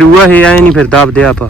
ਰੂਆ ਹੈ ਐ ਨਹੀਂ ਫਿਰਦਾ ਆਪਦੇ ਆਪ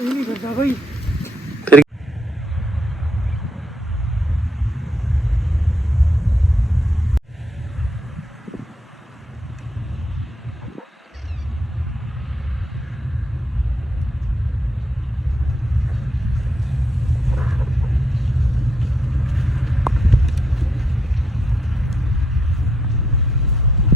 ਨਹੀਂ ਕਰਦਾ ਬਾਈ ਫਿਰ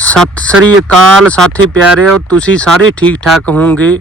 ਸਤਿ ਸ੍ਰੀ ਅਕਾਲ ਸਾਥੀ ਪਿਆਰਿਓ, ਤੁਸੀਂ ਸਾਰੇ ਠੀਕ ਠਾਕ ਹੋਵੋਗੇ।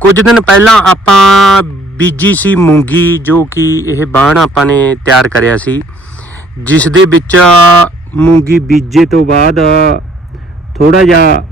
ਕੁਝ ਦਿਨ ਪਹਿਲਾਂ ਆਪਾਂ ਬੀਜੀ ਸੀ ਮੂੰਗੀ, ਜੋ ਕਿ ਇਹ ਬਾਣ ਆਪਾਂ ਨੇ ਤਿਆਰ ਕਰਿਆ ਸੀ। ਜਿਸ ਦੇ ਵਿੱਚ ਮੂੰਗੀ ਬੀਜੇ ਤੋਂ ਬਾਅਦ ਥੋੜਾ ਜਿਹਾ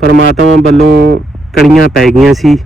ਪਰਮਾਤਮਾ ਵੱਲੋਂ ਕਣੀਆਂ ਪੈ ਗਈਆਂ ਸੀ।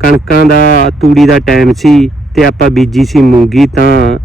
ਕਣਕਾਂ ਦਾ ਤੂੜੀ ਦਾ ਟਾਈਮ ਸੀ ਤੇ ਆਪਾਂ ਬੀਜੀ ਸੀ ਮੂੰਗੀ, ਤਾਂ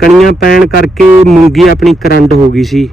ਕਣੀਆਂ ਪੈਣ ਕਰਕੇ ਮੂੰਗੀ ਆਪਣੀ ਕਰੰਡ ਹੋ ਗਈ ਸੀ।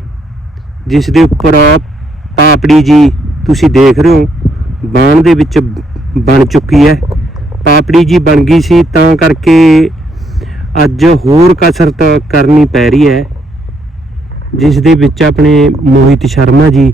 ਜਿਸ ਦੇ ਉੱਪਰ ਪਾਪੜੀ ਜੀ ਤੁਸੀਂ ਦੇਖ ਰਹੇ ਹੋ ਬਾਣ ਦੇ ਵਿੱਚ ਬਣ ਚੁੱਕੀ ਹੈ। ਪਾਪੜੀ ਜੀ ਬਣ ਗਈ ਸੀ, ਤਾਂ ਕਰਕੇ ਅੱਜ ਹੋਰ ਕਸਰਤ ਕਰਨੀ ਪੈ ਰਹੀ ਹੈ। ਜਿਸ ਦੇ ਵਿੱਚ ਆਪਣੇ ਮੋਹਿਤ ਸ਼ਰਮਾ ਜੀ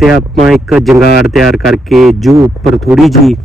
ਤੇ ਆਪਾਂ ਇੱਕ ਜੰਗਾੜ ਤਿਆਰ ਕਰਕੇ ਜੋ ਉੱਪਰ ਥੋੜੀ ਜੀ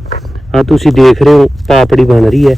ਆ ਤੁਸੀਂ ਦੇਖ ਰਹੇ ਹੋ, ਪਾਪੜੀ ਬਣ ਰਹੀ ਹੈ।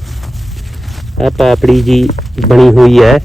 ਆ ਪਾਪੜੀ ਜੀ ਬਣੀ ਹੋਈ ਹੈ।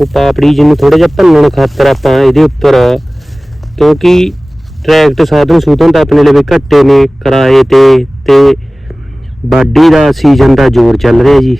ਉਹ ਪਾਪੜੀ ਜੀ ਨੂੰ ਥੋੜਾ ਜਿਹਾ ਭੰਨਣ ਖਾਤਰ ਆਪਾਂ ਇਹਦੇ ਉੱਪਰ ਕਿਉਂਕਿ ਟਰੈਕਟ ਸਾਧਨ ਸੂਧਨ ਤਾਂ ਆਪਣੇ ਲਈ ਘੱਟੇ ਨੇ, ਕਿਰਾਏ ਤੇ ਤੇ ਬਾਡੀ ਦਾ ਸੀਜ਼ਨ ਦਾ ਜ਼ੋਰ ਚੱਲ ਰਿਹਾ ਜੀ।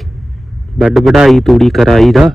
ਵੱਡ ਵਢਾਈ, ਤੂੜੀ ਕਰਾਈ ਦਾ।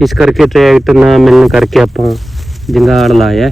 ਇਸ ਕਰਕੇ ਟਰੈਕਟ ਨਾ ਮਿਲਣ ਕਰਕੇ ਆਪਾਂ ਜੰਗਾਲ ਲਾਇਆ।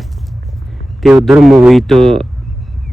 ਤੇ ਉਧਰ ਤੋਂ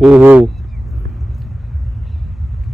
ਉਹ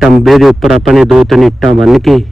ਟੰਬੇ ਦੇ ਉੱਪਰ ਆਪਾਂ ਨੇ ਦੋ ਤਿੰਨ ਇੱਟਾਂ ਬੰਨ ਕੇ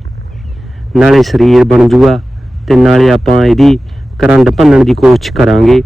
ਨਾਲੇ ਸਰੀਰ ਬਣ ਜੂਗਾ ਤੇ ਨਾਲੇ ਆਪਾਂ ਇਹਦੀ ਕਰੰਡ ਭੰਨਣ ਦੀ ਕੋਸ਼ਿਸ਼ ਕਰਾਂਗੇ।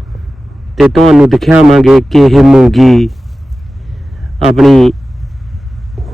ਤੇ ਤੁਹਾਨੂੰ ਦਿਖਾਵਾਂਗੇ ਕਿ ਇਹ ਮੂੰਗੀ ਆਪਣੀ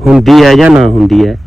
ਹੁੰਦੀ ਹੈ ਜਾਂ ਨਾ ਹੁੰਦੀ ਹੈ।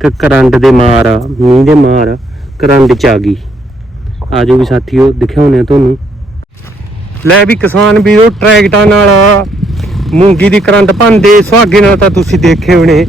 ਕਿ ਕਰੰਟ ਦੇ ਮਾਰ ਮੀਂਹ ਦੇ ਮਾਰ ਕਰੰਟ ਚ ਆ ਗਈ। ਆਜੋ ਵੀ ਸਾਥੀਓ ਦਿਖਾਉਣੇ ਆ ਤੁਹਾਨੂੰ। ਲੈ ਵੀ ਕਿਸਾਨ ਵੀਰੋ, ਟਰੈਕਟਰਾਂ ਨਾਲ ਮੂੰਗੀ ਦੀ ਕਰੰਟ ਭੰਦੇ ਸੁਹਾਗੇ ਨਾਲ ਤਾਂ ਤੁਸੀਂ ਦੇਖੇ ਹੋਣੇ।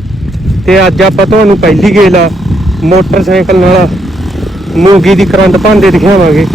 ਤੇ ਅੱਜ ਆਪਾਂ ਤੁਹਾਨੂੰ ਪਹਿਲੀ ਗੇਲ ਮੋਟਰਸਾਈਕਲ ਨਾਲ ਮੂੰਗੀ ਦੀ ਕਰੰਟ ਭੰਦੇ ਦਿਖਾਵਾਂਗੇ।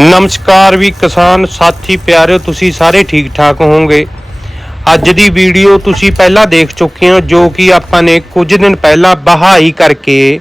ਨਮਸਕਾਰ ਵੀ ਕਿਸਾਨ ਸਾਥੀ ਪਿਆਰਿਓ, ਤੁਸੀਂ ਸਾਰੇ ਠੀਕ ਠਾਕ ਹੋਵੋਗੇ। ਅੱਜ ਦੀ ਵੀਡੀਓ ਤੁਸੀਂ ਪਹਿਲਾਂ ਦੇਖ ਚੁੱਕੇ ਹੋ, ਜੋ ਕਿ ਆਪਾਂ ਨੇ ਕੁਝ ਦਿਨ ਪਹਿਲਾਂ ਬਹਾਈ ਕਰਕੇ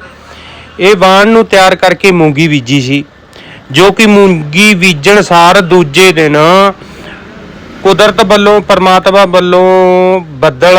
ਇਹ ਬਾਣ ਨੂੰ ਤਿਆਰ ਕਰਕੇ ਮੂੰਗੀ ਬੀਜੀ ਸੀ, ਜੋ ਕਿ ਮੂੰਗੀ ਬੀਜਣ ਸਾਰ ਦੂਜੇ ਦਿਨ ਕੁਦਰਤ ਵੱਲੋਂ, ਪਰਮਾਤਮਾ ਵੱਲੋਂ ਬੱਦਲ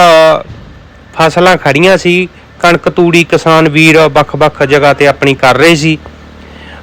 ਫਸਲਾਂ ਖੜੀਆਂ ਸੀ। ਕਣਕ ਤੂੜੀ ਕਿਸਾਨ ਵੀਰ ਵੱਖ-ਵੱਖ ਜਗ੍ਹਾ ਤੇ ਆਪਣੀ ਕਰ ਰਹੇ ਸੀ।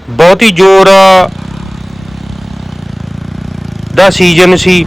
ਬਹੁਤ ਹੀ ਜ਼ੋਰ ਦਾ ਸੀਜ਼ਨ ਸੀ,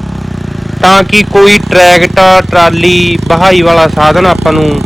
ਤਾਂ ਕਿ ਕੋਈ ਟਰੈਕਟਰ, ਟਰਾਲੀ, ਬਹਾਈ ਵਾਲਾ ਸਾਧਨ ਆਪਾਂ ਨੂੰ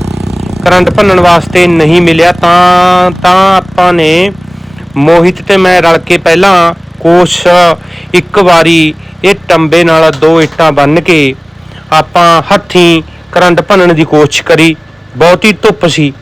ਕਰੰਟ ਭੰਨਣ ਵਾਸਤੇ ਨਹੀਂ ਮਿਲਿਆ। ਤਾਂ ਤਾਂ ਆਪਾਂ ਨੇ ਮੋਹਿਤ ਤੇ ਮੈਂ ਰਲ ਕੇ ਪਹਿਲਾਂ ਕੋਸ਼ ਇੱਕ ਵਾਰੀ ਇਹ ਟੰਬੇ ਨਾਲ ਦੋ ਇੱਟਾਂ ਬੰਨ ਕੇ ਆਪਾਂ ਹੱਥੀਂ ਕਰੰਟ ਭੰਨਣ ਦੀ ਕੋਸ਼ਿਸ਼ ਕਰੀ। ਬਹੁਤੀ ਧੁੱਪ ਸੀ।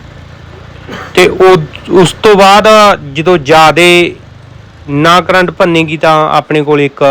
ਤੇ ਉਹ, ਉਸ ਤੋਂ ਬਾਅਦ ਜਦੋਂ ਜ਼ਿਆਦੇ ਨਾ ਕਰੰਟ ਭੰਨੇਗੀ ਤਾਂ ਆਪਣੇ ਕੋਲ ਇੱਕ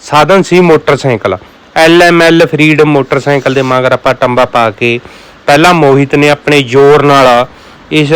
ਸਾਧਨ ਸੀ ਮੋਟਰਸਾਈਕਲ। ਐਲ ਫਰੀਡਮ ਮੋਟਰਸਾਈਕਲ ਦੇ ਮਗਰ ਆਪਾਂ ਟੰਬਾ ਪਾ ਕੇ ਪਹਿਲਾਂ ਮੋਹਿਤ ਨੇ ਆਪਣੇ ਜ਼ੋਰ ਨਾਲ ਇਸ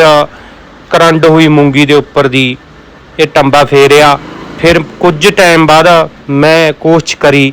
ਕਰੰਟ ਹੋਈ ਮੂੰਗੀ ਦੇ ਉੱਪਰ ਦੀ ਇਹ ਟੰਬਾ ਫੇਰਿਆ। ਫਿਰ ਕੁਝ ਟਾਈਮ ਬਾਅਦ ਮੈਂ ਕੋਸ਼ਿਸ਼ ਕਰੀ।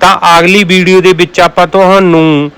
ਤਾਂ ਅਗਲੀ ਵੀਡੀਓ ਦੇ ਵਿੱਚ ਆਪਾਂ ਤੁਹਾਨੂੰ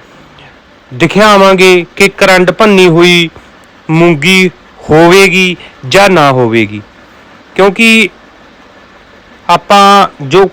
ਦਿਖਾਵਾਂਗੇ ਕਿ ਕਰੰਟ ਭੰਨੀ ਹੋਈ ਮੂੰਗੀ ਹੋਵੇਗੀ ਜਾਂ ਨਾ ਹੋਵੇਗੀ। ਕਿਉਂਕਿ ਆਪਾਂ ਜੋ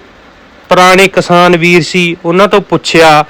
ਪੁਰਾਣੇ ਕਿਸਾਨ ਵੀਰ ਸੀ, ਉਹਨਾਂ ਤੋਂ ਪੁੱਛਿਆ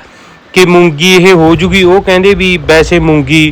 ਕਿ ਮੂੰਗੀ ਇਹ ਹੋ ਜੂਗੀ। ਉਹ ਕਹਿੰਦੇ ਵੀ ਵੈਸੇ ਮੂੰਗੀ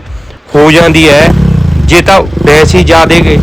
ਹੋ ਜਾਂਦੀ ਹੈ, ਜੇ ਤਾਂ ਵੈਸੇ ਜਿਆਦੇ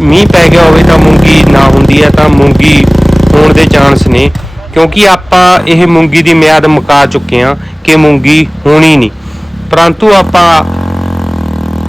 ਮੀਂਹ ਪੈ ਗਿਆ ਹੋਵੇ ਤਾਂ ਮੂੰਗੀ ਨਾ ਹੁੰਦੀ ਹੈ, ਤਾਂ ਮੂੰਗੀ ਹੋਣ ਦੇ ਚਾਂਸ ਨੇ। ਕਿਉਂਕਿ ਆਪਾਂ ਇਹ ਮੂੰਗੀ ਦੀ ਮਿਆਦ ਮੁਕਾ ਚੁੱਕੇ ਹਾਂ ਕਿ ਮੂੰਗੀ ਹੋਣੀ ਨਹੀਂ। ਪਰੰਤੂ ਆਪਾਂ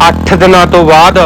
8 ਦਿਨਾਂ ਤੋਂ ਬਾਅਦ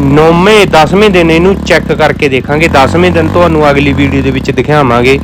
ਨੌਵੇਂ 10ਵੇਂ ਦਿਨ ਇਹਨੂੰ ਚੈੱਕ ਕਰਕੇ ਦੇਖਾਂਗੇ। 10ਵੇਂ ਦਿਨ ਤੁਹਾਨੂੰ ਅਗਲੀ ਵੀਡੀਓ ਦੇ ਵਿੱਚ ਦਿਖਾਵਾਂਗੇ।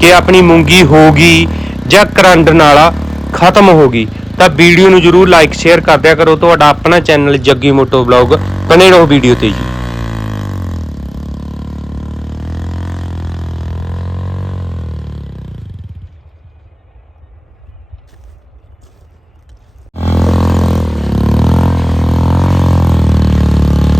ਕਿ ਆਪਣੀ ਮੂੰਗੀ ਹੋ ਗਈ ਜਾਂ ਕਰੰਡ ਨਾਲਾ ਖਤਮ ਹੋ ਗਈ, ਤਾਂ ਵੀਡੀਓ ਨੂੰ ਜਰੂਰ ਲਾਈਕ ਸ਼ੇਅਰ ਕਰ ਦਿਆ ਕਰੋ। ਤੁਹਾਡਾ ਆਪਣਾ ਚੈਨਲ ਜੱਗੀ ਮੋਟੋ ਵਲੌਗ ਬਣੇ ਰਹੋ ਵੀਡੀਓ ਤੇ ਜੀ।